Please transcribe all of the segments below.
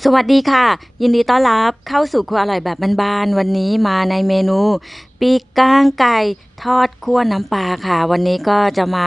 สวัสดีค่ะ ยินดีต้อนรับเข้าสู่ครัวอร่อยแบบบ้านๆวันนี้มาในเมนู ปีกก้างไก่ทอดคั่วน้ำปลาค่ะ วันนี้ก็จะมา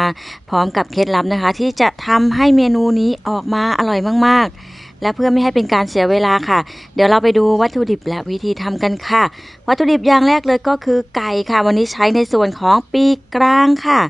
พร้อมกับเคล็ดลับนะคะ ที่จะทำให้เมนูนี้ออกมาอร่อยมากๆ และเพื่อไม่ให้เป็นการเสียเวลาค่ะ เดี๋ยวเราไปดูวัตถุดิบและวิธีทำกันค่ะ วัตถุดิบอย่างแรกเลยก็คือไก่ค่ะ วันนี้ใช้ในส่วนของปีกกลางค่ะ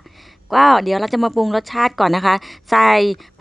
ก็เดี๋ยวเราจะมาปรุงรสชาติก่อนนะคะ ใส่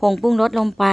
ผงปรุงรสลงไป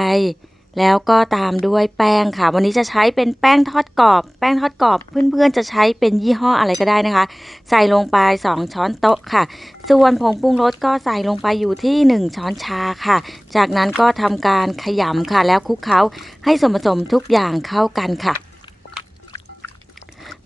แล้วก็ตามด้วยแป้งค่ะ วันนี้จะใช้เป็นแป้งทอดกรอบ แป้งทอดกรอบเพื่อนๆจะใช้เป็นยี่ห้ออะไรก็ได้นะคะ ใส่ลงไป 2 ช้อนโต๊ะค่ะ ส่วนผงปรุงรสก็ใส่ลงไปอยู่ที่ 1 ช้อนชาค่ะ จากนั้นก็ทำการขยำค่ะ แล้วคลุกเคล้าให้ส่วนผสมทุกอย่างเข้ากันค่ะ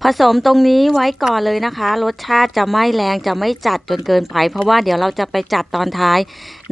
ผสมตรงนี้ไว้ก่อนเลยนะคะ รสชาติจะไม่แรงจะไม่จัดจนเกินไป เพราะว่าเดี๋ยวเราจะไปจัดตอนท้าย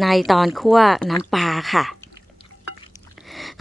ในตอนคั่วน้ำปลาค่ะ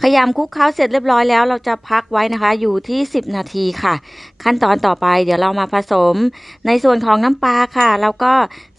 ขยำคลุกเคล้าเสร็จเรียบร้อยแล้วเราจะพักไว้นะคะ อยู่ที่ 10 นาทีค่ะ ขั้นตอนต่อไปเดี๋ยวเรามาผสม ในส่วนของน้ำปลาค่ะ เราก็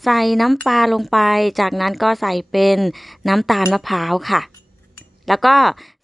ใส่น้ำปลาลงไป จากนั้นก็ใส่เป็นน้ำตาลมะพร้าวค่ะ แล้วก็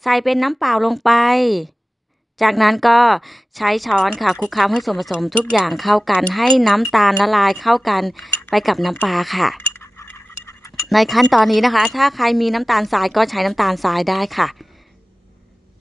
ใส่เป็นน้ำเปล่าลงไป จากนั้นก็ใช้ช้อนค่ะคลุกเคล้าให้ส่วนผสมทุกอย่างเข้ากันให้น้ำตาลละลายเข้ากันไปกับน้ำปลาค่ะในขั้นตอนนี้นะคะ ถ้าใครมีน้ำตาลทรายก็ใช้น้ำตาลทรายได้ค่ะ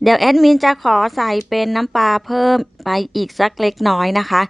เดี๋ยวแอดมินจะขอใส่เป็นน้ำปลาเพิ่มไปอีกสักเล็กน้อยนะคะ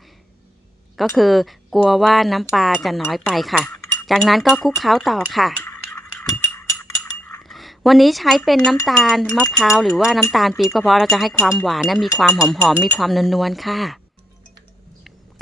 ก็คือกลัวว่าน้ำปลาจะน้อยไปค่ะ จากนั้นก็คลุกเคล้าต่อค่ะ วันนี้ใช้เป็นน้ำตาลมะพร้าวหรือว่าน้ำตาลปี๊บก็เพราะเราจะให้ความหวานนะมีความหอมๆมีความนวลๆค่ะ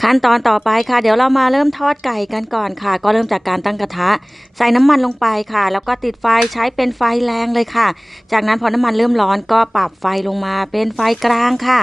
ขั้นตอนต่อไปค่ะ เดี๋ยวเรามาเริ่มทอดไก่กันก่อนค่ะ ก็เริ่มจากการตั้งกระทะ ใส่น้ำมันลงไปค่ะ แล้วก็ติดไฟใช้เป็นไฟแรงเลยค่ะ จากนั้นพอน้ำมันเริ่มร้อนก็ปรับไฟลงมาเป็นไฟกลางค่ะ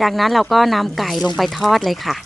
จากนั้นเราก็นำไก่ลงไปทอดเลยค่ะ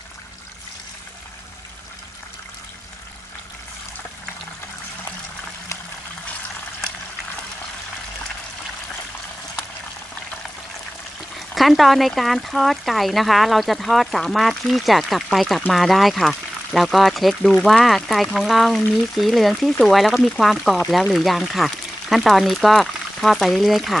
ขั้นตอนในการทอดไก่นะคะ เราจะทอดสามารถที่จะกลับไปกลับมาได้ค่ะ แล้วก็เช็คดูว่าไก่ของเรามีสีเหลืองที่สวย แล้วก็มีความกรอบแล้วหรือยังค่ะ ขั้นตอนนี้ก็ทอดไปเรื่อยๆค่ะ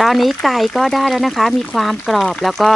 ตอนนี้ไก่ก็ได้แล้วนะคะ มีความกรอบแล้วก็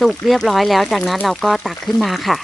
สุกเรียบร้อยแล้ว จากนั้นเราก็ตักขึ้นมาค่ะ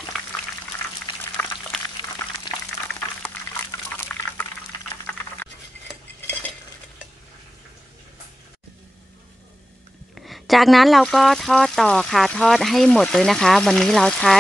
จากนั้นเราก็ทอดต่อค่ะทอดให้หมดเลยนะคะ วันนี้เราใช้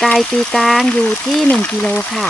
ไก่ปีกลางอยู่ที่ 1กิโลค่ะ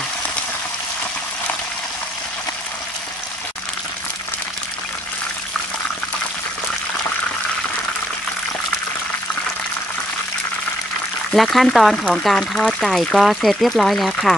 และขั้นตอนของการทอดไก่ก็เสร็จเรียบร้อยแล้วค่ะ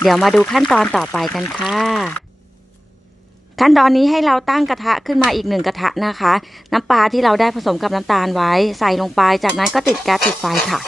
เดี๋ยวมาดูขั้นตอนต่อไปกันค่ะ ขั้นตอนนี้ให้เราตั้งกระทะขึ้นมาอีกหนึ่งกระทะนะคะ น้ำปลาที่เราได้ผสมกับน้ำตาลไว้ใส่ลงไป จากนั้นก็ติดแก๊สติดไฟค่ะ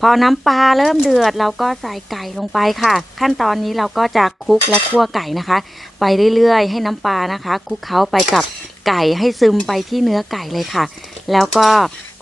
พอน้ำปลาเริ่มเดือด เราก็ใส่ไก่ลงไปค่ะ ขั้นตอนนี้เราก็จะคลุกและคั่วไก่นะคะ ไปเรื่อยๆ ให้น้ำปลานะคะคลุกเคล้าไปกับไก่ให้ซึมไปที่เนื้อไก่เลยค่ะ แล้วก็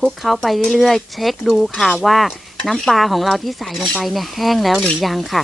คลุกเคล้าไปเรื่อยๆ เช็คดูค่ะว่าน้ำปลาของเราที่ใส่ลงไปเนี่ยแห้งแล้วหรือยังค่ะ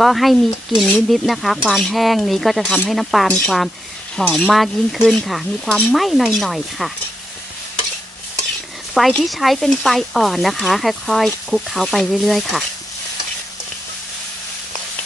ก็ให้มีกลิ่นนิดๆนะคะ ความแห้งนี้ก็จะทำให้น้ำปลามีความหอมมากยิ่งขึ้นค่ะ มีความไหม้หน่อยๆค่ะ ไฟที่ใช้เป็นไฟอ่อนนะคะ ค่อยๆคลุกเคล้าไปเรื่อยๆค่ะ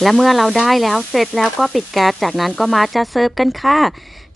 และเมื่อเราได้แล้วเสร็จแล้วก็ปิดแก๊สจากนั้นก็มาจะเสิร์ฟกันค่ะ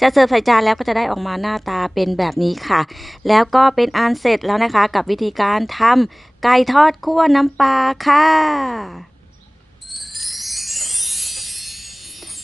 จะเสิร์ฟใส่จานแล้วก็จะได้ออกมาหน้าตาเป็นแบบนี้ค่ะ แล้วก็เป็นอันเสร็จแล้วนะคะ กับวิธีการทำไก่ทอดคั่วน้ำปลาค่ะ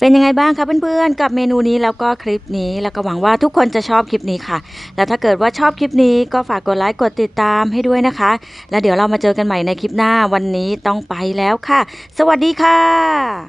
เป็นยังไงบ้างคะเพื่อนๆ กับเมนูนี้แล้วก็คลิปนี้ แล้วก็หวังว่าทุกคนจะชอบคลิปนี้ค่ะ แล้วถ้าเกิดว่าชอบคลิปนี้ก็ฝากกดไลค์กดติดตามให้ด้วยนะคะ แล้วเดี๋ยวเรามาเจอกันใหม่ในคลิปหน้าวันนี้ต้องไปแล้วค่ะ สวัสดีค่ะ